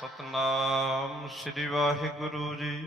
ਸਤਨਾਮ ਸ੍ਰੀ ਵਾਹਿਗੁਰੂ ਜੀ।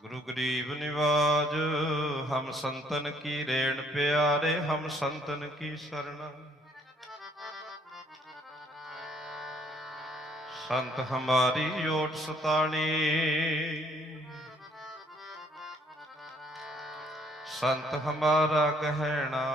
ਗੁਰੂ ਗਰੀਬ ਨਿਵਾਜ, ਹਮ ਸੰਤਨ ਕੀ ਰੇਣ ਪਿਆਰੇ, ਹਮ ਸੰਤਨ ਕੀ ਸਰਣਾ। ਸੰਤ ਹਮਾਰੀ ਓਟ ਸਤਾਣੀ। ਸੰਤ ਹਮਾਰਾ ਕਹਿਣਾ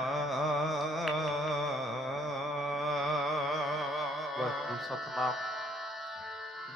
ਸਤਨਾਮ।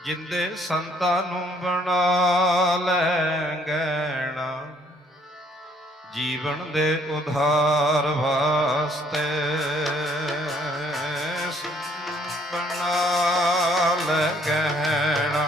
ਜਿੰਦੇ ਸੰਤਾਂ ਨੂੰ ਬਣਾ ਲੈ ਗੈਣਾ ਜੀਵਨ ਦੇ ਉਧਾਰ ਵਾਸਤੇ ਬਣਾ ਲੈ ਗਹਿਣਾ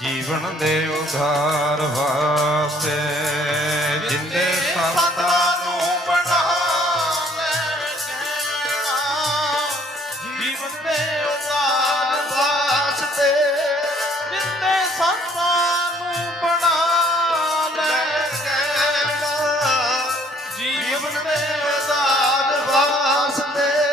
ਜੀਵਨ ਦੇ ਉਧਾਰ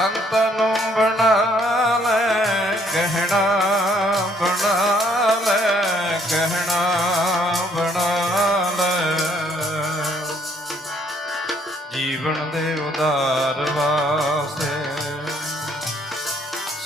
ਸੰਤ ਨੂੰ ਬਣਾ ਲੈ, ਗਹਿਣਾ ਬਣਾ ਲੈ, ਗਹਿਣਾ ਬਣਾ ਲੈ। ਜੀਵਨ ਦੇ ਉਦਾਰ ਵਾਸਤੇ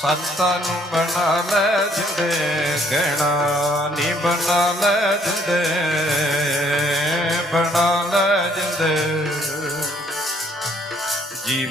ਸੰਤਾਂ ਨੂੰ ਬਣਾ ਲੈ, ਜਿੰਦੇ ਕਹਿਣਾ ਨਹੀਂ ਬਣਾ ਲੈ, ਜਿੰਦੇ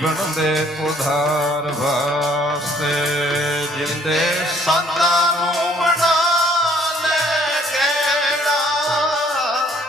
ਜੀਵਨ ਦੇ ਉਧਾਰ ਵਾਸਤੇ ਜਿੰਦੇ ਸੰਤਾਂ ਨੂੰ ਬਣਾ ਲੈ ਗੈਣਾ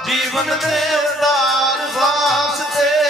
ਜੀਵਨ ਦੇ ਉਦਾਰ ਵਾਸਤੇ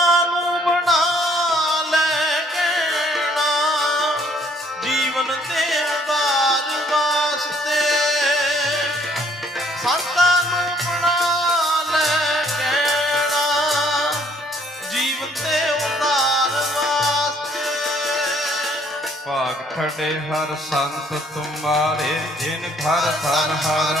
ਖੜੇ ਹਰ ਸੰਤ ਤੁਮਾਰੇ, ਜਿਨ ਘਰ ਧਨ ਹਰ।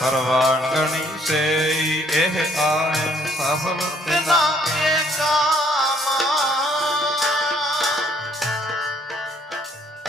ਪਰਵਾਨ ਗਣੀ ਸੇ ਇਹ ਆਏ ਸਫਲ ਤਿਨਾ। ਕੇ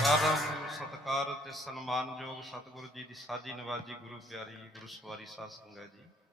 ਪਰਮ ਸਤਕਾਰ ਤੇ ਸਨਮਾਨਯੋਗ ਸਤਿਗੁਰੂ ਜੀ ਦੀ ਸਾਜੀ ਨਵਾਜੀ ਗੁਰੂ ਪਿਆਰੀ ਗੁਰੂ ਸਵਾਰੀ ਸਾਧ ਸੰਗਤ ਜੀ।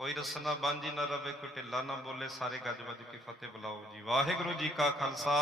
ਕੋਈ ਰਸਨਾ ਬਾਂਝੀ ਨਾ ਰਵੇ ਕੋਈ ਢਿੱਲਾ ਨਾ ਬੋਲੇ ਸਾਰੇ ਗੱਜ ਵੱਜ ਕੇ ਫਤਿਹ ਬੁਲਾਓ ਜੀ ਵਾਹਿਗੁਰੂ ਜੀ ਕਾ ਖਾਲਸਾ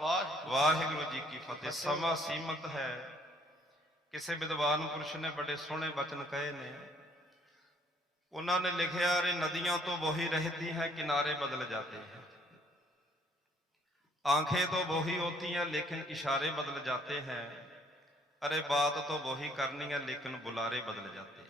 ਵਾਹਿਗੁਰੂ ਵਾਹਿਗੁਰੂ ਜੀ ਕੀ ਫਤਿਹ ਸਮਾਂ ਸੀਮਤ ਹੈ ਕਿਸੇ ਵਿਦਵਾਨ ਪੁਰਸ਼ ਨੇ ਬੜੇ ਸੋਹਣੇ ਬਚਨ ਕਹੇ ਨੇ ਉਹਨਾਂ ਨੇ ਲਿਖਿਆ ਰੇ ਨਦੀਆਂ ਤੋਂ ਵਹੀ ਰਹਤੀ ਹੈ ਕਿਨਾਰੇ ਬਦਲ ਜਾਤੇ हैं आंखें तो वही होती हैं लेकिन इशारे बदल जाते हैं अरे बात तो वही करनी है लेकिन बुलारे बदल जाते हैं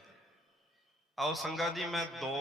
ਆਓ ਸੰਗਾ ਜੀ, ਮੈਂ ਦੋ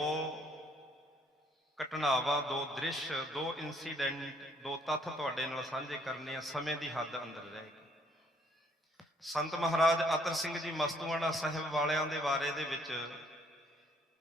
ਘਟਨਾਵਾਂ, ਦੋ ਦ੍ਰਿਸ਼, ਦੋ ਇਨਸੀਡੈਂਟ ਦੋ ਤੱਥ ਤੁਹਾਡੇ ਨਾਲ ਸਾਂਝੇ ਕਰਨੇ ਆ, ਸਮੇਂ ਦੀ ਹੱਦ ਅੰਦਰ ਰਹਿ ਕੇ। ਸੰਤ ਮਹਾਰਾਜ ਅਤਰ ਸਿੰਘ ਜੀ ਮਸਤੂਆਣਾ ਸਾਹਿਬ ਵਾਲਿਆਂ ਦੇ ਬਾਰੇ ਦੇ ਵਿੱਚ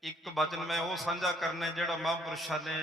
ਇੱਕ ਬਚਨ ਮੈਂ ਉਹ ਸਾਂਝਾ ਕਰਨਾ ਜਿਹੜਾ ਮਹਾਂਪੁਰਸ਼ਾਂ ਨੇ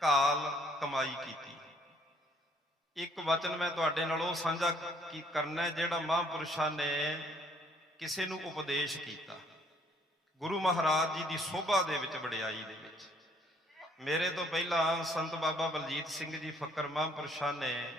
ਕਾਲ ਕਮਾਈ ਕੀਤੀ। ਇੱਕ ਵਚਨ ਮੈਂ ਤੁਹਾਡੇ ਨਾਲ ਉਹ ਸਾਂਝਾ ਕਰਨਾ ਜਿਹੜਾ ਮਹਾਂਪੁਰਸ਼ਾਂ ਨੇ ਕਿਸੇ ਨੂੰ ਉਪਦੇਸ਼ ਕੀਤਾ। ਗੁਰੂ ਮਹਾਰਾਜ ਜੀ ਦੀ ਸੋਭਾ ਦੇ ਵਿੱਚ ਵਡਿਆਈ ਦੇ ਵਿੱਚ। ਮੇਰੇ ਤੋਂ ਪਹਿਲਾਂ ਸੰਤ ਬਾਬਾ ਬਲਜੀਤ ਸਿੰਘ ਜੀ ਫਕਰ ਮਹਾਂਪੁਰਸ਼ਾਂ ਨੇ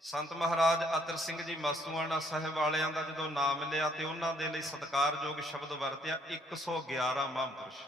ਸੰਤ ਮਹਾਰਾਜ ਅਤਰ ਸਿੰਘ ਜੀ ਮਸਤੂਆਣਾ ਸਾਹਿਬ ਵਾਲਿਆਂ ਦਾ ਜਦੋਂ ਨਾਮ ਲਿਆ ਤੇ ਉਹਨਾਂ ਦੇ ਲਈ ਸਤਿਕਾਰਯੋਗ ਸ਼ਬਦ ਵਰਤਿਆ 111 ਮਹਾਂਪੁਰਸ਼।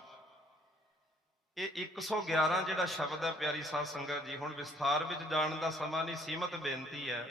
ਇਹ 111 ਜਿਹੜਾ ਸ਼ਬਦ ਹੈ ਪਿਆਰੀ ਸਾਧ ਸੰਗਤ ਜੀ, ਹੁਣ ਵਿਸਥਾਰ ਵਿੱਚ ਜਾਣ ਦਾ ਸਮਾਂ ਨਹੀਂ, ਸੀਮਤ ਬੇਨਤੀ ਹੈ।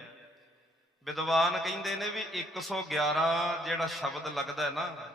ਵਿਦਵਾਨ ਕਹਿੰਦੇ ਨੇ ਵੀ 111 ਜਿਹੜਾ ਸ਼ਬਦ ਲੱਗਦਾ ਹੈ ਨਾ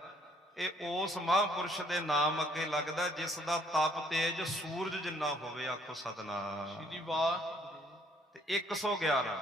ਇਹ ਉਸ ਮਹਾਂਪੁਰਸ਼ ਦੇ ਨਾਮ ਅੱਗੇ ਲੱਗਦਾ ਜਿਸ ਦਾ ਤਪ ਤੇਜ ਸੂਰਜ ਜਿੰਨਾ ਹੋਵੇ ਆਖੋ ਸਤਨਾਮ। ਜੀ ਵਾਹਿਗੁਰੂ ਤੇ 111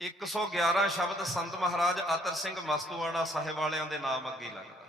111 ਸ਼ਬਦ ਸੰਤ ਮਹਾਰਾਜ ਆਤਰ ਸਿੰਘ ਮਸਤੂਆਣਾ ਸਾਹਿਬ ਵਾਲਿਆਂ ਦੇ ਨਾਮ ਅੱਗੇ ਲੱਗਦਾ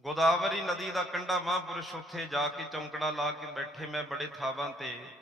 ਗੋਦਾਵਰੀ ਨਦੀ ਦਾ ਕੰਢਾ ਮਹਾਂਪੁਰਸ਼ ਉੱਥੇ ਜਾ ਕੇ ਚੌਂਕੜਾ ਲਾ ਕੇ ਬੈਠੇ ਮੈਂ ਬੜੇ ਥਾਵਾਂ ਤੇ।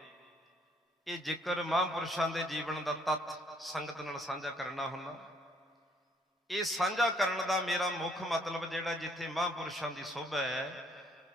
ਇਹ ਜ਼ਿਕਰ ਮਹਾਂਪੁਰਸ਼ਾਂ ਦੇ ਜੀਵਨ ਦਾ ਤੱਤ ਸੰਗਤ ਨਾਲ ਸਾਂਝਾ ਕਰਨਾ ਹੁੰਦਾ। ਇਹ ਸਾਂਝਾ ਕਰਨ ਦਾ ਮੇਰਾ ਮੁੱਖ ਮਤਲਬ ਜਿਹੜਾ ਜਿੱਥੇ ਮਹਾਂਪੁਰਸ਼ਾਂ ਦੀ ਸੋਭਾ ਹੈ,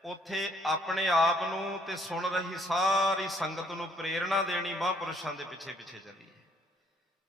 ਉੱਥੇ ਆਪਣੇ ਆਪ ਨੂੰ ਤੇ ਸੁਣ ਰਹੀ ਸਾਰੀ ਸੰਗਤ ਨੂੰ ਪ੍ਰੇਰਣਾ ਦੇਣੀ ਮਹਾਂਪੁਰਸ਼ਾਂ ਦੇ ਪਿੱਛੇ ਪਿੱਛੇ ਚੱਲੀਏ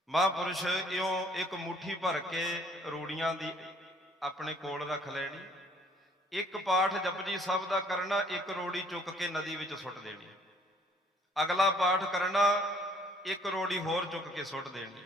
ਮਹਾਂਪੁਰਸ਼ ਇਉਂ ਇੱਕ ਮੁਠੀ ਭਰ ਕੇ ਰੂੜੀਆਂ ਦੀ ਆਪਣੇ ਕੋਲ ਰੱਖ ਲੈਣੀ, ਇੱਕ ਪਾਠ ਜਪਜੀ ਸਾਹਿਬ ਦਾ ਕਰਨਾ, ਇੱਕ ਰੋੜੀ ਚੁੱਕ ਕੇ ਨਦੀ ਵਿੱਚ ਸੁੱਟ ਦੇਣੀ, ਅਗਲਾ ਪਾਠ ਕਰਨਾ, ਇੱਕ ਰੋੜੀ ਹੋਰ ਚੁੱਕ ਕੇ ਸੁੱਟ ਦੇਣੀ।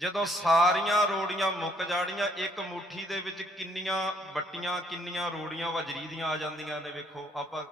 ਜਦੋਂ ਸਾਰੀਆਂ ਰੋੜੀਆਂ ਮੁੱਕ ਜਾਣੀਆਂ ਇੱਕ ਮੁਠੀ ਦੇ ਵਿੱਚ ਕਿੰਨੀਆਂ ਬੱਟੀਆਂ, ਕਿੰਨੀਆਂ ਰੋੜੀਆਂ ਵਜਰੀ ਦੀਆਂ ਆ ਜਾਂਦੀਆਂ ਨੇ ਵੇਖੋ। ਆਪਾਂ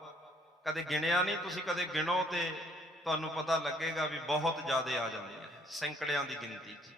ਕਦੇ ਗਿਣਿਆ ਨਹੀਂ, ਤੁਸੀਂ ਕਦੇ ਗਿਣੋ ਤੇ ਤੁਹਾਨੂੰ ਪਤਾ ਲੱਗੇਗਾ ਵੀ ਬਹੁਤ ਜ਼ਿਆਦਾ ਆ ਜਾਂਦੀਆਂ ਸੈਂਕੜਿਆਂ ਦੀ ਗਿਣਤੀ 'ਚ।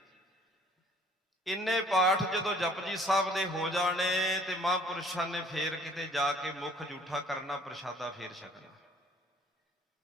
ਇੰਨੇ ਪਾਠ ਜਦੋਂ ਜਪਜੀ ਸਾਹਿਬ ਦੇ ਹੋ ਜਾਣੇ ਤੇ ਮਹਾਂਪੁਰਸ਼ਾਂ ਨੇ ਫੇਰ ਕਿਤੇ ਜਾ ਕੇ ਮੁਖ ਜੂਠਾ ਕਰਨਾ, ਪ੍ਰਸ਼ਾਦਾ ਫੇਰ ਛਕਣਾ।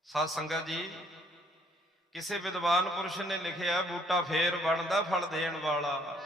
ਸਾਧ ਸੰਗਤ ਜੀ ਕਿਸੇ ਵਿਦਵਾਨ ਪੁਰਸ਼ ਨੇ ਲਿਖਿਆ, ਬੂਟਾ ਫੇਰ ਬਣਦਾ ਫਲ ਦੇਣ ਵਾਲਾ।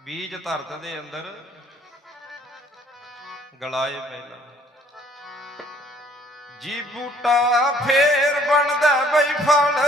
ਬੀਜ ਧਰਤ ਦੇ ਅੰਦਰ ਗਲਾਏ ਪਹਿਲਾਂ ਜੀ ਬੂਟਾ ਫੇਰ ਬਣਦਾ ਬਈ ਫਲ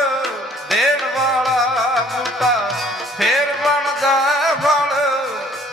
ਦੇਣ ਵਾਲਾ, ਬੂਟਾ ਫੇਰ ਬਣਦਾ ਫਲ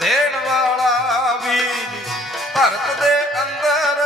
ਦੇਣ ਵਾਲਾ। ਬੀਜ ਧਰਤ ਦੇ ਅੰਦਰ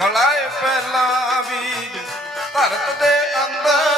ਗਲਾਏ ਪਹਿਲਾਂ ਬੀਜ ਧਰਤ ਦੇ ਅੰਦਰ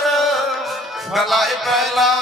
ਗਲਾਏ ਪਹਿਲਾਂ।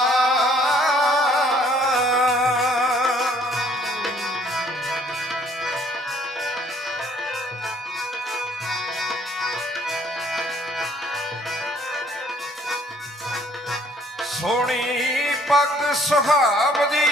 ਸੋਹਣੀ ਪੱਗ ਸੁਹਾਵਦੀ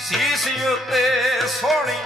ਸੀਸ ਉੱਤੇ ਸੋਹਣੀ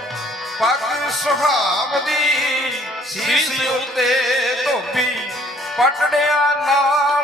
ਪੱਗ ਸੁਹਾਵਦੀ ਸੀਸ ਉੱਤੇ ਧੋਬੀ ਪਟੜਿਆਂ ਨਾਲ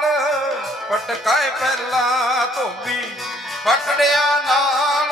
ਪਟਕਾਏ ਪਹਿਲਾਂ ਧੋਬੀ ਪਟੜਿਆਂ ਨਾਲ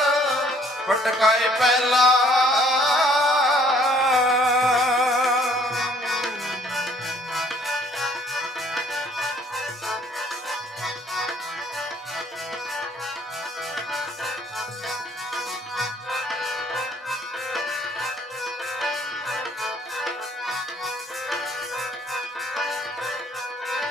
ਪਟਕਾਏ ਪਹਿਲਾਂ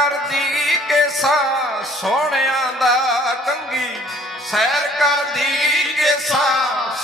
ਕਰਦੀ ਕੇਸਾ ਸੋਹਣਿਆਂ ਦਾ ਕੰਗੀ। ਸੈਰ ਕਰਦੀ ਕੇਸਾ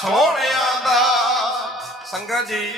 ਸੋਹਣਿਆਂ ਦਾ। ਸੰਗਤ ਜੀ,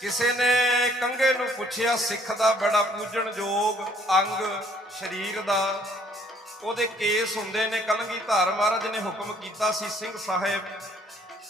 ਕਿਸੇ ਨੇ ਕੰਗੇ ਨੂੰ ਪੁੱਛਿਆ, ਸਿੱਖ ਦਾ ਬੜਾ ਪੂਜਣ ਯੋਗ ਅੰਗ ਸਰੀਰ ਦਾ। ਉਹਦੇ ਕੇਸ ਹੁੰਦੇ ਨੇ, ਕਲਗੀ ਧਾਰ ਮਹਾਰਾਜ ਨੇ ਹੁਕਮ ਕੀਤਾ ਸੀ ਸਿੰਘ ਸਾਹਿਬ।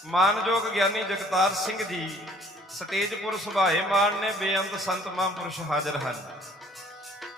ਮਾਨਯੋਗ ਗਿਆਨੀ ਜਗਤਾਰ ਸਿੰਘ ਜੀ ਸਟੇਜ ਪੁਰ ਸੁਭਾਏ ਮਾਨ ਨੇ ਬੇਅੰਤ ਸੰਤ ਮਹਾਂਪੁਰਸ਼ ਹਾਜ਼ਰ ਹਨ।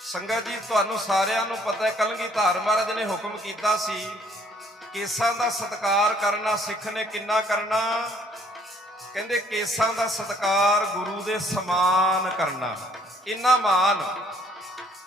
ਸੰਗਤ ਜੀ, ਤੁਹਾਨੂੰ ਸਾਰਿਆਂ ਨੂੰ ਪਤਾ ਹੈ, ਕਲਗੀ ਧਾਰ ਮਹਾਰਾਜ ਨੇ ਹੁਕਮ ਕੀਤਾ ਸੀ ਕੇਸਾਂ ਦਾ ਸਤਕਾਰ ਕਰਨਾ, ਸਿੱਖ ਨੇ ਕਿੰਨਾ ਕਰਨਾ? ਕਹਿੰਦੇ ਕੇਸਾਂ ਦਾ ਸਤਕਾਰ ਗੁਰੂ ਦੇ ਸਮਾਨ ਕਰਨਾ। ਇੰਨਾ ਮਾਨ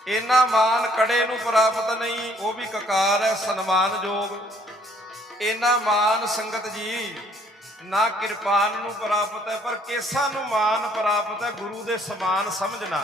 ਇੰਨਾ ਮਾਨ ਕੜੇ ਨੂੰ ਪ੍ਰਾਪਤ ਨਹੀਂ, ਉਹ ਵੀ ਕਕਾਰ ਹੈ ਸਨਮਾਨਯੋਗ ਇੰਨਾ ਮਾਨ ਸੰਗਤ ਜੀ, ਨਾ ਕਿਰਪਾਨ ਨੂੰ ਪ੍ਰਾਪਤ ਹੈ, ਪਰ ਕੇਸਾਂ ਨੂੰ ਮਾਨ ਪ੍ਰਾਪਤ ਹੈ, ਗੁਰੂ ਦੇ ਸਮਾਨ ਸਮਝਣਾ।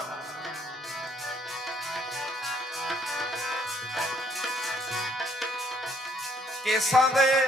ਕੇਸਾਂ ਦੇ,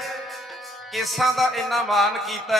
ਕੇਸਾਂ ਦਾ ਇੰਨਾ ਮਾਨ ਕੀਤਾ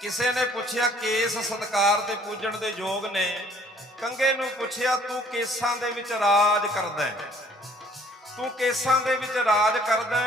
ਕਿਸੇ ਨੇ ਪੁੱਛਿਆ, ਕੇਸ ਸਤਕਾਰ ਤੇ ਪੂਜਣ ਦੇ ਯੋਗ ਨੇ। ਕੰਗੇ ਨੂੰ ਪੁੱਛਿਆ, ਤੂੰ ਕੇਸਾਂ ਦੇ ਵਿੱਚ ਰਾਜ ਕਰਦਾ ਤੂੰ ਕੇਸਾਂ ਦੇ ਵਿੱਚ ਰਾਜ ਕਰਦਾ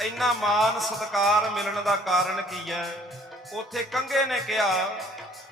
ਇੰਨਾ ਮਾਨ ਸਤਕਾਰ ਮਿਲਣ ਦਾ ਕਾਰਨ ਕੀ ਹੈ? ਉੱਥੇ ਕੰਗੇ ਨੇ ਕਿਹਾ,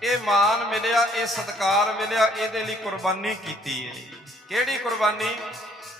ਇਹ ਮਾਨ ਮਿਲਿਆ, ਇਹ ਸਤਕਾਰ ਮਿਲਿਆ, ਇਹਦੇ ਲਈ ਕੁਰਬਾਨੀ ਕੀਤੀ ਹੈ। ਕਿਹੜੀ ਕੁਰਬਾਨੀ?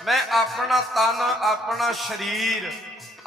ਮੈਂ ਆਪਣਾ ਤਨ, ਆਪਣਾ ਸਰੀਰ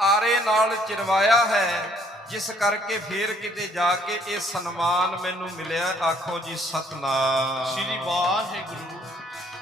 ਆਰੇ ਨਾਲ ਚਿਰਵਾਇਆ ਹੈ ਜਿਸ ਕਰਕੇ ਫੇਰ ਕਿਤੇ ਜਾ ਕੇ ਇਹ ਸਨਮਾਨ ਮੈਨੂੰ ਮਿਲਿਆ। ਆਖੋ ਜੀ ਸਤਨਾਮ। ਸ੍ਰੀ ਵਾਹਿਗੁਰੂ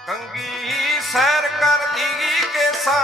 ਕੰਗੀ ਸੈਰ ਕਰਦੀ ਕੇਸਾ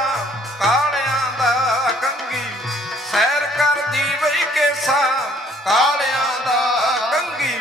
ਕਾਲਿਆਂ ਦਾ ਕੰਗੀ। ਸੈਰ ਕਰਦੀ ਵਈ ਕੇਸਾ ਕਾਲਿਆਂ ਦਾ ਕੰਗੀ।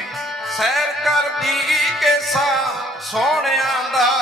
ਸੈਰ ਕਰਦੀ ਕੇਸਾ ਸੋਹਣਿਆਂ ਦਾ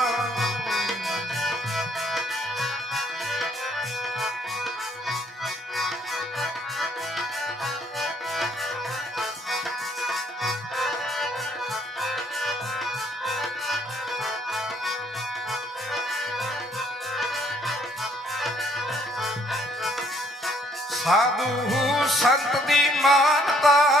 ਸਾਧੂ ਸੰਤ ਦੀ ਮਾਨਤਾ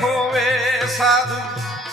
ਹੋਵੇ ਸਾਧੂ,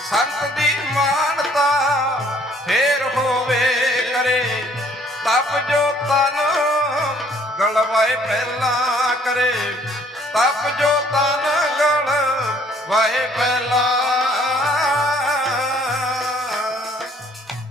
ਸੰਤ ਦੀ ਮਾਨਤਾ ਫੇਰ ਹੋਵੇ ਕਰੇ। ਤਪ ਜੋ ਤਨ ਗਲਵਾਏ ਪਹਿਲਾਂ ਕਰੇ। ਤਪ ਜੋ ਤਨ ਗਲਵਾਏ ਪਹਿਲਾਂ।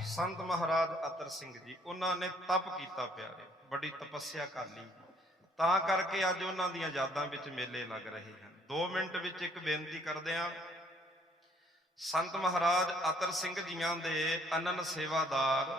ਸੰਤ ਮਹਾਰਾਜ ਅਤਰ ਸਿੰਘ ਜੀ, ਉਹਨਾਂ ਨੇ ਤਪ ਕੀਤਾ ਪਿਆਰੇ, ਬੜੀ ਤਪੱਸਿਆ ਕਰ ਲਈ। ਤਾਂ ਕਰਕੇ ਅੱਜ ਉਹਨਾਂ ਦੀਆਂ ਯਾਦਾਂ ਵਿੱਚ ਮੇਲੇ ਲੱਗ ਰਹੇ ਹਨ। 2 ਮਿੰਟ ਵਿੱਚ ਇੱਕ ਬੇਨਤੀ ਕਰਦੇ ਹਾਂ। ਸੰਤ ਮਹਾਰਾਜ ਅਤਰ ਸਿੰਘ ਜੀਆਂ ਦੇ ਅਨਨ ਸੇਵਾਦਾਰ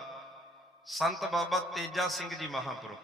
ਸੰਤ ਬਾਬਾ ਤੇਜਾ ਸਿੰਘ ਜੀ ਮਹਾਂਪੁਰਖ।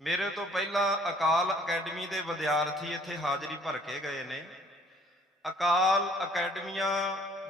ਮੇਰੇ ਤੋਂ ਪਹਿਲਾਂ ਅਕਾਲ ਅਕੈਡਮੀ ਦੇ ਵਿਦਿਆਰਥੀ ਇੱਥੇ ਹਾਜ਼ਰੀ ਭਰ ਕੇ ਗਏ ਨੇ। ਅਕਾਲ ਅਕੈਡਮੀਆਂ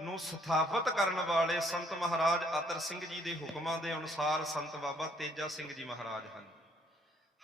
ਨੂੰ ਸਥਾਪਿਤ ਕਰਨ ਵਾਲੇ ਸੰਤ ਮਹਾਰਾਜ ਅਤਰ ਸਿੰਘ ਜੀ ਦੇ ਹੁਕਮਾਂ ਦੇ ਅਨੁਸਾਰ ਸੰਤ ਬਾਬਾ ਤੇਜਾ ਸਿੰਘ ਜੀ ਮਹਾਰਾਜ ਹਨ।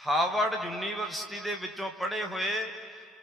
ਹਾਰਵਰਡ ਯੂਨੀਵਰਸਿਟੀ ਦੇ ਵਿੱਚੋਂ ਪੜ੍ਹੇ ਹੋਏ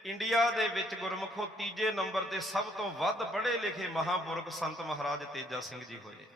ਇੰਡੀਆ ਦੇ ਵਿੱਚ ਗੁਰਮੁਖੋ ਤੀਜੇ ਨੰਬਰ ਤੇ ਸਭ ਤੋਂ ਵੱਧ ਪੜ੍ਹੇ ਲਿਖੇ ਮਹਾਂਪੁਰਖ ਸੰਤ ਮਹਾਰਾਜ ਤੇਜਾ ਸਿੰਘ ਜੀ ਹੋਏ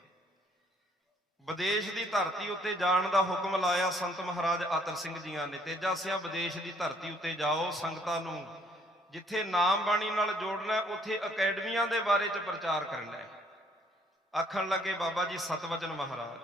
ਵਿਦੇਸ਼ ਦੀ ਧਰਤੀ ਉੱਤੇ ਜਾਣ ਦਾ ਹੁਕਮ ਲਾਇਆ ਸੰਤ ਮਹਾਰਾਜ ਆਤਰ ਸਿੰਘ ਜੀਆਂ ਨੇ। ਤੇਜਾ ਸਿਆ, ਵਿਦੇਸ਼ ਦੀ ਧਰਤੀ ਉੱਤੇ ਜਾਓ, ਸੰਗਤਾਂ ਨੂੰ ਜਿੱਥੇ ਨਾਮ ਬਾਣੀ ਨਾਲ ਜੋੜਨਾ, ਉੱਥੇ ਅਕੈਡਮੀਆਂ ਦੇ ਬਾਰੇ ਚ ਪ੍ਰਚਾਰ ਕਰਨਾ ਹੈ। ਆਖਣ ਲੱਗੇ, ਬਾਬਾ ਜੀ ਸਤਵਚਨ ਮਹਾਰਾਜ,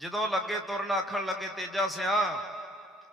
ਜਦੋਂ ਲੱਗੇ ਤੁਰਨ ਆਖਣ ਲੱਗੇ, ਤੇਜਾ ਸਿਆ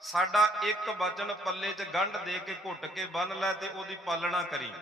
ਸਾਡਾ ਇੱਕ ਵਚਨ ਪੱਲੇ 'ਚ ਗੰਢ ਦੇ ਕੇ ਘੁੱਟ ਕੇ ਬੰਨ ਲੈ ਤੇ ਉਹਦੀ ਪਾਲਣਾ ਕਰੀ।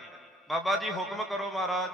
ਬਾਬਾ ਜੀ ਹੁਕਮ ਕਰੋ ਮਹਾਰਾਜ।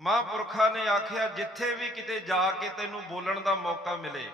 ਮਹਾਂਪੁਰਖਾਂ ਨੇ ਆਖਿਆ, ਜਿੱਥੇ ਵੀ ਕਿਤੇ ਜਾ ਕੇ ਤੈਨੂੰ ਬੋਲਣ ਦਾ ਮੌਕਾ ਮਿਲੇ,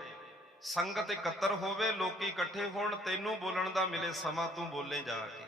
ਸੰਗਤ ਇਕੱਤਰ ਹੋਵੇ, ਲੋਕੀ ਇਕੱਠੇ ਹੋਣ, ਤੈਨੂੰ ਬੋਲਣ ਦਾ ਮਿਲੇ ਸਮਾਂ ਤੂੰ ਬੋਲੇ ਜਾ ਕੇ।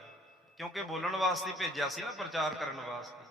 ਕਿਉਂਕਿ ਬੋਲਣ ਵਾਸਤੇ ਭੇਜਿਆ ਸੀ ਨਾ ਪ੍ਰਚਾਰ ਕਰਨ ਵਾਸਤੇ।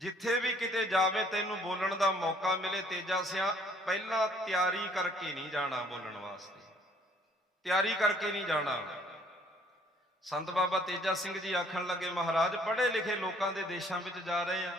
ਜਿੱਥੇ ਵੀ ਕਿਤੇ ਜਾਵੇ, ਤੈਨੂੰ ਬੋਲਣ ਦਾ ਮੌਕਾ ਮਿਲੇ, ਤੇਜਾ ਸਿਆ, ਪਹਿਲਾਂ ਤਿਆਰੀ ਕਰਕੇ ਨਹੀਂ ਜਾਣਾ ਬੋਲਣ ਵਾਸਤੇ। ਤਿਆਰੀ ਕਰਕੇ ਨਹੀਂ ਜਾਣਾ। ਸੰਤ ਬਾਬਾ ਤੇਜਾ ਸਿੰਘ ਜੀ ਆਖਣ ਲੱਗੇ ਮਹਾਰਾਜ ਪੜ੍ਹੇ ਲਿਖੇ ਲੋਕਾਂ ਦੇ ਦੇਸ਼ਾਂ ਵਿੱਚ ਜਾ ਰਹੇ ਆ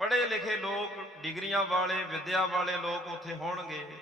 ਪੜ੍ਹੇ ਲਿਖੇ ਲੋਕ ਡਿਗਰੀਆਂ ਵਾਲੇ ਵਿੱਦਿਆ ਵਾਲੇ ਲੋਕ ਉੱਥੇ ਹੋਣਗੇ।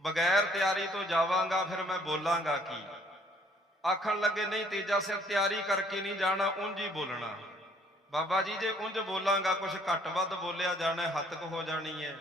ਬਗੈਰ ਤਿਆਰੀ ਤੋਂ ਜਾਵਾਂਗਾ ਫਿਰ ਮੈਂ ਬੋਲਾਂਗਾ ਕੀ? ਆਖਣ ਲੱਗੇ ਨਹੀਂ ਤੇਜਾ ਸਿੰਘ ਤਿਆਰੀ ਕਰਕੇ ਨਹੀਂ ਜਾਣਾ ਉਂਝ ਹੀ ਬੋਲਣਾ। ਬਾਬਾ ਜੀ ਜੇ ਉਂਝ ਬੋਲਾਂਗਾ ਕੁਝ ਘੱਟ ਵੱਧ ਬੋਲਿਆ ਜਾਣਾ ਹੈ, ਹੱਤਕ ਹੋ ਜਾਣੀ ਹੈ।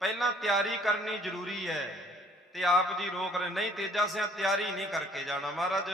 ਪਹਿਲਾਂ ਤਿਆਰੀ ਕਰਨੀ ਜ਼ਰੂਰੀ ਹੈ। ਤੇ ਆਪ ਜੀ ਰੋਕ ਰਹੇ, ਨਹੀਂ ਤੇਜਾ ਸਿਆ ਤਿਆਰੀ ਨਹੀਂ ਕਰਕੇ ਜਾਣਾ ਮਹਾਰਾਜ।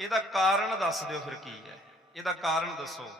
ਇਹਦਾ ਕਾਰਨ ਦੱਸ ਦਿਓ ਫਿਰ ਕੀ ਹੈ। ਇਹਦਾ ਕਾਰਨ ਦੱਸੋ।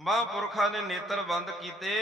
ਮਹਾਂਪੁਰਖਾਂ ਨੇ ਨੇਤਰ ਬੰਦ ਕੀਤੇ,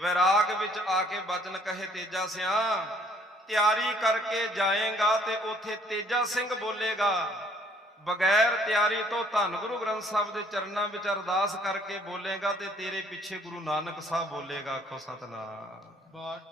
ਵਿਰਾਗ ਵਿੱਚ ਆ ਕੇ ਬਚਨ ਕਹੇ ਤੇਜਾ ਸਿਆ, ਤਿਆਰੀ ਕਰਕੇ ਜਾਏਗਾ ਤੇ ਉੱਥੇ ਤੇਜਾ ਸਿੰਘ ਬੋਲੇਗਾ। ਬਗੈਰ ਤਿਆਰੀ ਤੋਂ ਧੰਨ ਗੁਰੂ ਗ੍ਰੰਥ ਸਾਹਿਬ ਦੇ ਚਰਨਾਂ ਵਿੱਚ ਅਰਦਾਸ ਕਰਕੇ ਬੋਲੇਗਾ ਤੇ ਤੇਰੇ ਪਿੱਛੇ ਗੁਰੂ ਨਾਨਕ ਸਾਹਿਬ ਬੋਲੇਗਾ। ਆਖੋ ਸਤਨਾਮ।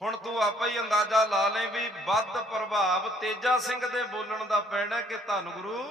ਹੁਣ ਤੂੰ ਆਪੇ ਹੀ ਅੰਦਾਜ਼ਾ ਲਾ ਲੈ ਵੀ ਵੱਧ ਪ੍ਰਭਾਵ ਤੇਜਾ ਸਿੰਘ ਦੇ ਬੋਲਣ ਦਾ ਪੈਣਾ ਕਿ ਧੰਨ ਗੁਰੂ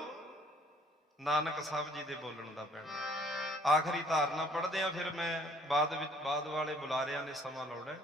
ਨਾਨਕ ਸਾਹਿਬ ਜੀ ਦੇ ਬੋਲਣ ਦਾ ਪੈਣਾ। ਆਖਰੀ ਧਾਰਨਾ ਪੜ੍ਹਦੇ ਆ ਫਿਰ ਮੈਂ ਬਾਅਦ ਵਿੱਚ, ਬਾਅਦ ਵਾਲੇ ਬੁਲਾਰਿਆਂ ਨੇ ਸਮਾਂ ਲਾਉਣਾ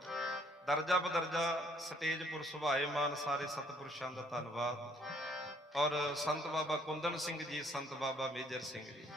ਦਰਜਾ ਬਦਰਜਾ, ਸਟੇਜ ਪੁਰ ਸੁਭਾਏਮਾਨ ਸਾਰੇ ਸਤਿਪੁਰਸ਼ਾਂ ਦਾ ਧੰਨਵਾਦ। ਔਰ ਸੰਤ ਬਾਬਾ ਕੁੰਦਨ ਸਿੰਘ ਜੀ, ਸੰਤ ਬਾਬਾ ਮੇਜਰ ਸਿੰਘ ਜੀ,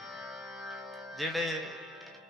ਜਿਹੜੇ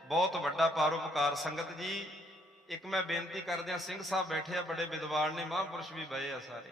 ਬਹੁਤ ਵੱਡਾ ਪਰਉਪਕਾਰ ਸੰਗਤ ਜੀ ਇੱਕ ਮੈਂ ਬੇਨਤੀ ਕਰਦਿਆਂ ਸਿੰਘ ਸਾਹਿਬ ਬੈਠੇ ਆ, ਬੜੇ ਵਿਦਵਾਨ ਨੇ, ਮਹਾਂਪੁਰਸ਼ ਵੀ ਬਏ ਆ ਸਾਰੇ।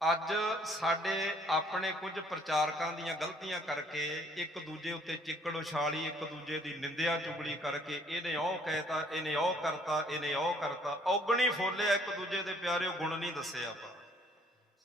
ਅੱਜ ਸਾਡੇ ਆਪਣੇ ਕੁਝ ਪ੍ਰਚਾਰਕਾਂ ਦੀਆਂ ਗਲਤੀਆਂ ਕਰਕੇ ਇੱਕ ਦੂਜੇ ਉੱਤੇ ਚਿੱਕੜ ਉਛਾਲੀ, ਇੱਕ ਦੂਜੇ ਦੀ ਨਿੰਦਿਆ ਚੁਗਲੀ ਕਰਕੇ ਇਹਨੇ ਉਹ ਕਹਿਤਾ, ਇਹਨੇ ਉਹ ਕਰਤਾ, ਇਹਨੇ ਉਹ ਕਰਤਾ, ਔਗਣੀ ਫੋਲਿਆ ਇੱਕ ਦੂਜੇ ਦੇ ਪਿਆਰਿਓ, ਗੁਣ ਨਹੀਂ ਦੱਸੇ ਆਪਾਂ।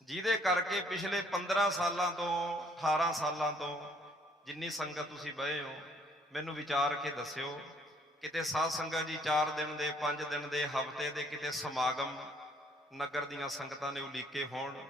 ਜਿਹਦੇ ਕਰਕੇ ਪਿਛਲੇ 15 ਸਾਲਾਂ ਤੋਂ 18 ਸਾਲਾਂ ਤੋਂ ਜਿੰਨੀ ਸੰਗਤ ਤੁਸੀਂ ਬਏ ਹੋ, ਮੈਨੂੰ ਵਿਚਾਰ ਕੇ ਦੱਸਿਓ ਕਿਤੇ ਸਾਧ ਸੰਗਤ ਜੀ 4 ਦਿਨ ਦੇ 5 ਦਿਨ ਦੇ, ਹਫ਼ਤੇ ਦੇ ਕਿਤੇ ਸਮਾਗਮ ਨਗਰ ਦੀਆਂ ਸੰਗਤਾਂ ਨੇ ਉਲੀਕੇ ਹੋਣ।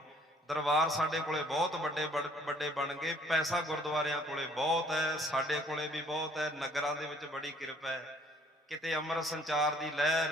ਦਰਬਾਰ ਸਾਡੇ ਕੋਲੇ ਬਹੁਤ ਵੱਡੇ ਬੜ- ਵੱਡੇ ਬਣ ਗਏ। ਪੈਸਾ ਗੁਰਦੁਆਰਿਆਂ ਕੋਲੇ ਬਹੁਤ ਹੈ, ਸਾਡੇ ਕੋਲੇ ਵੀ ਬਹੁਤ ਹੈ, ਨਗਰਾਂ ਦੇ ਵਿੱਚ ਬੜੀ ਕਿਰਪਾ ਹੈ। ਕਿਤੇ ਅੰਮ੍ਰਿਤ ਸੰਚਾਰ ਦੀ ਲਹਿਰ,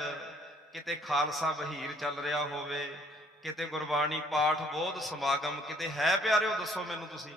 ਕਿਤੇ ਖਾਲਸਾ ਵਹੀਰ ਚੱਲ ਰਿਹਾ ਹੋਵੇ, ਕਿਤੇ ਗੁਰਬਾਣੀ ਪਾਠ, ਬੋਧ ਸਮਾਗਮ, ਕਿਤੇ ਹੈ ਪਿਆਰਿਓ ਦੱਸੋ ਮੈਨੂੰ ਤੁਸੀਂ?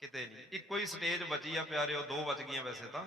ਕਿਤੇ ਨਹੀਂ। ਇੱਕੋ ਹੀ ਸਟੇਜ ਬਚੀ ਆ ਪਿਆਰਿਓ, ਦੋ ਬਚ ਗਈਆਂ ਵੈਸੇ ਤਾਂ।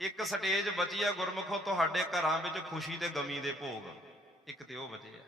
ਇੱਕ ਸਟੇਜ ਬਚੀ ਆ ਗੁਰਮੁਖੋ, ਤੁਹਾਡੇ ਘਰਾਂ ਵਿੱਚ ਖੁਸ਼ੀ ਤੇ ਗਮੀ ਦੇ ਭੋਗ। ਇੱਕ ਤੇ ਉਹ ਬਚੇ ਆ।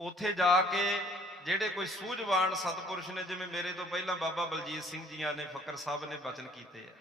ਉੱਥੇ ਜਾ ਕੇ ਜਿਹੜੇ ਕੋਈ ਸੂਝਵਾਨ ਸਤਪੁਰਸ਼ ਨੇ, ਜਿਵੇਂ ਮੇਰੇ ਤੋਂ ਪਹਿਲਾਂ ਬਾਬਾ ਬਲਜੀਤ ਸਿੰਘ ਜੀਆਂ ਨੇ, ਫਕਰ ਸਾਹਿਬ ਨੇ ਬਚਨ ਕੀਤੇ ਆ।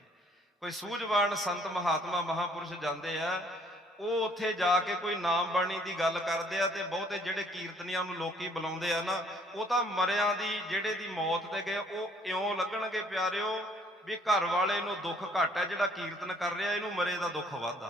ਕੋਈ ਸੂਝਵਾਨ ਸੰਤ ਮਹਾਤਮਾ, ਮਹਾਪੁਰਸ਼ ਜਾਂਦੇ ਆ, ਉਹ ਉੱਥੇ ਜਾ ਕੇ ਕੋਈ ਨਾਮ ਬਾਣੀ ਦੀ ਗੱਲ ਕਰਦੇ ਆ ਤੇ ਬਹੁਤੇ ਜਿਹੜੇ ਕੀਰਤਨੀਆਂ ਨੂੰ ਲੋਕੀ ਬੁਲਾਉਂਦੇ ਆ ਨਾ, ਉਹ ਤਾਂ ਮਰਿਆਂ ਦੀ, ਜਿਹੜੇ ਦੀ ਮੌਤ ਤੇ ਗਏ, ਉਹ ਇਉਂ ਲੱਗਣਗੇ, ਪਿਆਰਿਓ ਵੀ ਘਰ ਵਾਲੇ ਨੂੰ ਦੁੱਖ ਘੱਟ ਹੈ, ਜਿਹੜਾ ਕੀਰਤਨ ਕਰ ਰਿਹਾ, ਇਹਨੂੰ ਮਰੇ ਦਾ ਦੁੱਖ ਵੱਧ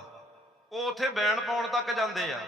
ਉਹ ਉੱਥੇ ਬੈਣ ਪਾਉਣ ਤੱਕ ਜਾਂਦੇ ਆ।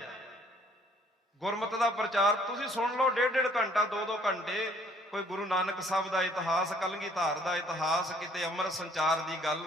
ਗੁਰਮਤ ਦਾ ਪ੍ਰਚਾਰ, ਤੁਸੀਂ ਸੁਣ ਲਓ ਡੇਢ ਡੇਢ ਘੰਟਾ ਦੋ ਦੋ ਘੰਟੇ, ਕੋਈ ਗੁਰੂ ਨਾਨਕ ਸਾਹਿਬ ਦਾ ਇਤਿਹਾਸ, ਕਲਗੀ ਧਾਰ ਦਾ ਇਤਿਹਾਸ, ਕਿਤੇ ਅਮਰ ਸੰਚਾਰ ਦੀ ਗੱਲ,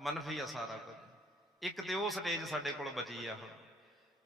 ਮਨਫੀ ਆ ਸਾਰਾ ਕੁਝ। ਇੱਕ ਤੇ ਉਹ ਸਟੇਜ ਸਾਡੇ ਕੋਲ ਬਚੀ ਆ ਹੁਣ।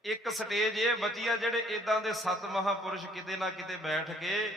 ਇੱਕ ਸਟੇਜ ਇਹ ਬਚੀ ਆ, ਜਿਹੜੇ ਇਦਾਂ ਦੇ ਸੱਤ ਮਹਾਪੁਰਸ਼ ਕਿਤੇ ਨਾ ਕਿਤੇ ਬੈਠ ਕੇ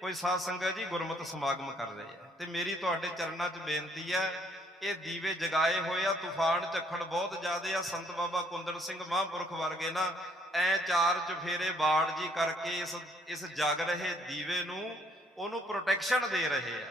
ਕੋਈ ਸਾਧ ਸੰਗਤ ਜੀ ਗੁਰਮਤਿ ਸਮਾਗਮ ਕਰ ਰਹੇ ਆ। ਤੇ ਮੇਰੀ ਤੁਹਾਡੇ ਚਰਨਾਂ 'ਚ ਬੇਨਤੀ ਹੈ, ਇਹ ਦੀਵੇ ਜਗਾਏ ਹੋਏ ਆ, ਤੂਫਾਨ ਝੱਖੜ ਬਹੁਤ ਜ਼ਿਆਦੇ ਆ, ਸੰਤ ਬਾਬਾ ਕੁੰਦਨ ਸਿੰਘ ਮਹਾਂਪੁਰਖ ਵਰਗੇ ਨਾ, ਐ ਚਾਰ ਚਫੇਰੇ ਬਾੜ ਜੀ ਕਰਕੇ ਇਸ ਇਸ ਜਗ ਰਹੇ ਦੀਵੇ ਨੂੰ, ਉਹਨੂੰ ਪ੍ਰੋਟੈਕਸ਼ਨ ਦੇ ਰਹੇ ਆ।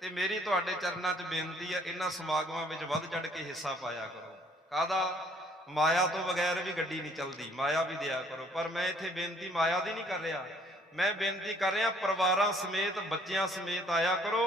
ਤੇ ਮੇਰੀ ਤੁਹਾਡੇ ਚਰਨਾਂ 'ਚ ਬੇਨਤੀ ਆ, ਇਹਨਾਂ ਸਮਾਗਮਾਂ ਵਿੱਚ ਵੱਧ ਚੜ ਕੇ ਹਿੱਸਾ ਪਾਇਆ ਕਰੋ। ਕਾਦਾ ਮਾਇਆ ਤੋਂ ਬਗੈਰ ਵੀ ਗੱਡੀ ਨਹੀਂ ਚੱਲਦੀ, ਮਾਇਆ ਵੀ ਦਿਆ ਕਰੋ। ਪਰ ਮੈਂ ਇੱਥੇ ਬੇਨਤੀ ਮਾਇਆ ਦੀ ਨਹੀਂ ਕਰ ਰਿਹਾ। ਮੈਂ ਬੇਨਤੀ ਕਰ ਰਿਹਾ, ਪਰਿਵਾਰਾਂ ਸਮੇਤ, ਬੱਚਿਆਂ ਸਮੇਤ ਆਇਆ ਕਰੋ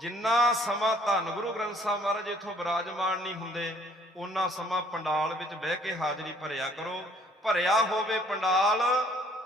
ਜਿੰਨਾ ਸਮਾਂ ਧੰਨ ਗੁਰੂ ਗ੍ਰੰਥ ਸਾਹਿਬ ਮਹਾਰਾਜ ਇਥੋਂ ਵਿਰਾਜਮਾਨ ਨਹੀਂ ਹੁੰਦੇ ਉਹਨਾਂ ਸਮਾਂ ਪੰਡਾਲ ਵਿੱਚ ਬਹਿ ਕੇ ਹਾਜ਼ਰੀ ਭਰਿਆ ਕਰੋ। ਭਰਿਆ ਹੋਵੇ ਪੰਡਾਲ,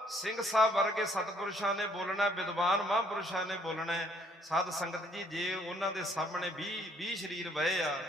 ਸਿੰਘ ਸਾਹਿਬ ਵਰਗੇ ਸਤਪੁਰਸ਼ਾਂ ਨੇ ਬੋਲਣਾ, ਵਿਦਵਾਨ ਮਹਾਂਪੁਰਸ਼ਾਂ ਨੇ ਬੋਲਣਾ, ਸਾਧ ਸੰਗਤ ਜੀ, ਜੇ ਉਹਨਾਂ ਦੇ ਸਾਹਮਣੇ 20 20 ਸਰੀਰ ਬਏ ਆ,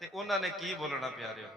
ਤੇ ਉਹਨਾਂ ਨੇ ਕੀ ਬੋਲਣਾ ਪਿਆਰਿਓ?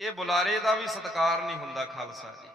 ਇਹ ਬੁਲਾਰੇ ਦਾ ਵੀ ਸਤਿਕਾਰ ਨਹੀਂ ਹੁੰਦਾ ਖਾਲਸਾ ਜੀ।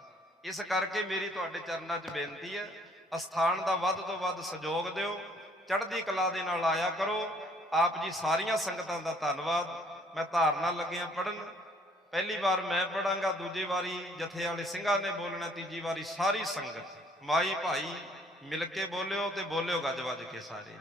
ਇਸ ਕਰਕੇ ਮੇਰੀ ਤੁਹਾਡੇ ਚਰਨਾਂ 'ਚ ਬੇਨਤੀ ਹੈ, ਅਸਥਾਨ ਦਾ ਵੱਧ ਤੋਂ ਵੱਧ ਸਹਿਯੋਗ ਦਿਓ। ਚੜ੍ਹਦੀ ਕਲਾ ਦੇ ਨਾਲ ਆਇਆ ਕਰੋ। ਆਪ ਜੀ ਸਾਰੀਆਂ ਸੰਗਤਾਂ ਦਾ ਧੰਨਵਾਦ। ਮੈਂ ਧਾਰਨਾ ਲੱਗਿਆ ਪੜਨ ਪਹਿਲੀ ਵਾਰ ਮੈਂ ਪੜਾਂਗਾ ਦੂਜੀ ਵਾਰੀ ਜਥੇ ਵਾਲੇ ਸਿੰਘਾਂ ਨੇ ਬੋਲਣਾ, ਤੀਜੀ ਵਾਰੀ ਸਾਰੀ ਸੰਗਤ, ਮਾਈ ਭਾਈ ਮਿਲ ਕੇ ਬੋਲਿਓ ਤੇ ਬੋਲਿਓ ਗੱਜ ਵੱਜ ਕੇ ਸਾਰੇ ਜੀ।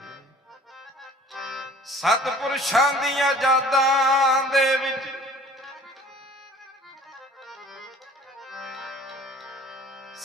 ਸਤਿਪੁਰਸ਼ਾਂ ਦੀਆਂ ਯਾਦਾਂ ਦੇ ਵਿੱਚ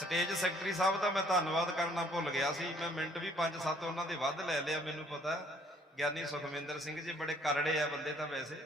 ਸਟੇਜ ਸੈਕਟਰੀ ਸਾਹਿਬ ਦਾ ਮੈਂ ਧੰਨਵਾਦ ਕਰਨਾ ਭੁੱਲ ਗਿਆ ਸੀ। ਮੈਂ ਮਿੰਟ ਵੀ 5-7 ਉਹਨਾਂ ਦੇ ਵੱਧ ਲੈ ਲਿਆ, ਮੈਨੂੰ ਪਤਾ ਗਿਆਨੀ ਸੁਖਮਿੰਦਰ ਸਿੰਘ ਜੀ ਬੜੇ ਕਰੜੇ ਆ ਬੰਦੇ ਤਾਂ ਵੈਸੇ।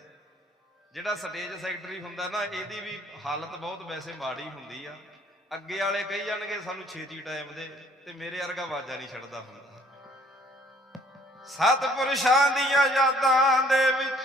ਜਿਹੜਾ ਸਟੇਜ ਸੈਕਟਰੀ ਹੁੰਦਾ ਨਾ, ਇਹਦੀ ਵੀ ਹਾਲਤ ਬਹੁਤ ਵੈਸੇ ਮਾੜੀ ਹੁੰਦੀ ਆ। ਅੱਗੇ ਵਾਲੇ ਕਹੀ ਜਾਣਗੇ, ਸਾਨੂੰ ਛੇਤੀ ਟਾਈਮ ਦੇ। ਤੇ ਮੇਰੇ ਵਰਗਾ ਆਵਾਜ਼ਾਂ ਨਹੀਂ ਛੱਡਦਾ ਹੁੰਦਾ। ਸਤਿਪੁਰਸ਼ਾਂ ਦੀਆਂ ਯਾਦਾਂ ਦੇ ਵਿੱਚ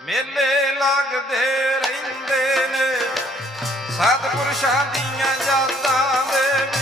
ਮੇਲੇ ਲੱਗਦੇ ਰਹਿੰਦੇ ਨੇ। ਸਤਿਪੁਰਸ਼ਾਂ ਦੀਆਂ ਯਾਦਾਂ ਦੇ ਵਿੱਚ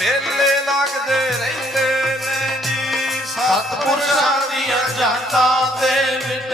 ਮੇਲੇ ਲੱਗਦੇ ਰਹਿੰਦੇ ਨੇ ਜੀ। ਸਤਿਪੁਰਸ਼ਾਂ ਦੀਆਂ ਜਾਤਾਂ ਦੇ ਵਿੱਚ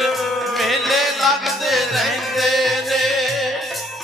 ਮੇਲੇ ਲੱਗਦੇ ਰਹਿੰਦੇ ਨੇ।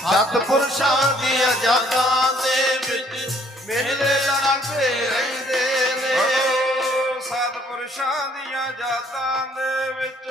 ਸਤਿਪੁਰਸ਼ਾਂ ਦੀਆਂ ਜਾਤਾਂ ਦੇ ਵਿੱਚ ਮੇਲੇ ਲੱਗਦੇ ਰਹਿੰਦੇ ਨੇ। ਓ ਸਤਿਪੁਰਸ਼ਾਂ ਦੀਆਂ ਯਾਦਾਂ ਦੇ ਵਿੱਚ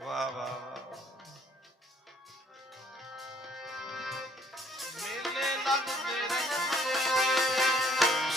ਵਾਹ ਵਾਹ।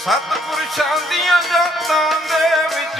ਸਤਿਪੁਰਸ਼ਾਂ ਦੀਆਂ ਯਾਦਾਂ ਦੇ ਵਿੱਚ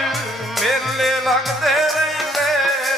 ਮੇਲੇ ਲੱਗਦੇ ਰਹਿੰਦੇ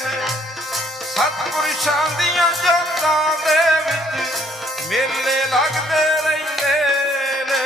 ਨੇ। ਸਤਿਪੁਰਸ਼ਾਂ ਦੀਆਂ ਯਾਦਾਂ ਦੇ ਵਿੱਚ ਮੇਲੇ ਲੱਗਦੇ ਰਹਿੰਦੇ ਨੇ।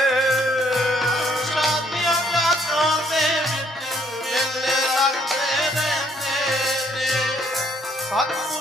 ਸ਼ਾਦੀਆਂ ਜਾਤਾਂ ਦੇ ਵਿੱਚ ਮੇਲੇ ਲੱਗਦੇ ਰਹਿੰਦੇ ਨੇ। ਸਤਿਪੁਰਸ਼ਾਂ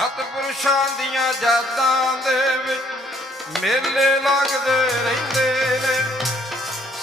ਸਤਿਪੁਰਸ਼ਾਂ ਦੀਆਂ ਯਾਦਾਂ ਦੇ ਵਿੱਚ ਮੇਲੇ ਲੱਗਦੇ ਰਹਿੰਦੇ ਨੇ।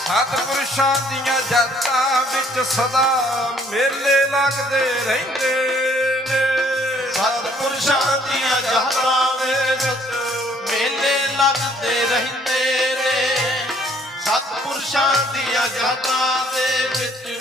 ਸਤਪੁਰਸ਼ਾਂ ਦੀਆਂ ਯਾਦਾਂ ਵਿੱਚ ਸਦਾ ਮੇਲੇ ਲੱਗਦੇ ਰਹਿੰਦੇ ਨੇ। ਸਤਿਪੁਰਸ਼ਾਂ ਦੀਆਂ ਜਾਤਾਂ ਦੇ ਵਿੱਚ ਮੇਲੇ ਲੱਗਦੇ ਰਹਿੰਦੇ ਨੇ। ਸਤਪੁਰਸ਼ਾਂ ਦੀਆਂ ਜਾਤਾਂ ਦੇ ਵਿੱਚ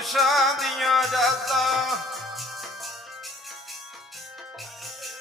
ਪੁਰਸ਼ਾਂ ਦੀਆਂ ਜਾਤਾਂ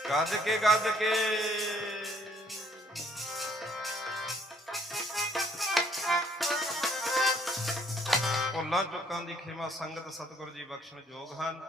ਗੱਜ ਕੇ ਗੱਜ ਕੇ। ਭੁੱਲਾਂ ਚੁੱਕਾਂ ਦੀ ਖਿਮਾ ਸੰਗਤ ਸਤਿਗੁਰੂ ਜੀ ਬਖਸ਼ਣ ਯੋਗ ਹਨ।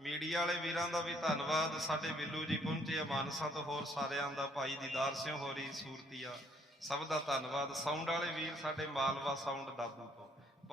ਮੀਡੀਆ ਵਾਲੇ ਵੀਰਾਂ ਦਾ ਵੀ ਧੰਨਵਾਦ। ਸਾਡੇ ਬਿੱਲੂ ਜੀ ਪਹੁੰਚੇ ਆ, ਮਾਨਸਾ ਤੋਂ ਹੋਰ ਸਾਰਿਆਂ ਦਾ ਭਾਈ ਦੀਦਾਰ ਸਿੰਘ ਹੋਰੀ, ਸੂਰਤੀਆ। ਸਭ ਦਾ ਧੰਨਵਾਦ। ਸਾਊਂਡ ਵਾਲੇ ਵੀਰ, ਸਾਡੇ ਮਾਲਵਾ ਸਾਊਂਡ ਦਾਬੂ ਤੋਂ।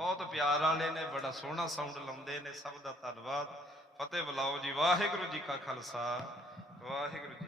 ਬਹੁਤ ਪਿਆਰ ਵਾਲੇ ਨੇ ਬੜਾ ਸੋਹਣਾ ਸਾਊਂਡ ਲਾਉਂਦੇ ਨੇ, ਸਭ ਦਾ ਧੰਨਵਾਦ। ਫਤਿਹ ਬੁਲਾਓ ਜੀ, ਵਾਹਿਗੁਰੂ ਜੀ ਕਾ ਖਾਲਸਾ, ਵਾਹਿਗੁਰੂ ਜੀ